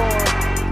out on the floor.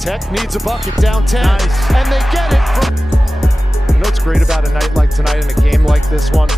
Tech needs a bucket down 10. Nice. And they get it from. You know what's great about a night like tonight and a game like this one?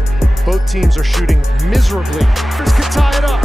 Both teams are shooting miserably. Chris could tie it up.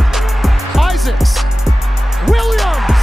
Isaacs. Williams.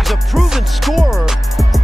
He's a proven scorer,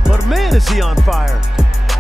but man, is he on fire.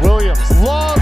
Williams. Long.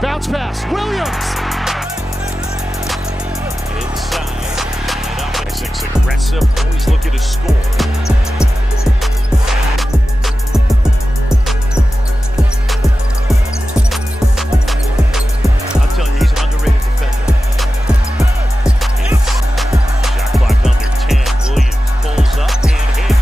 Bounce pass. Williams. Up and hit.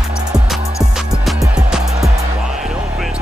Wide open.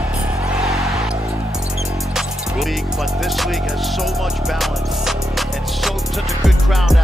League, but this league has so much balance and so such a good crowd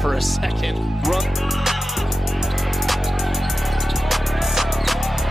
for a second. Run.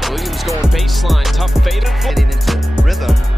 Williams going baseline, tough fade. Getting into rhythm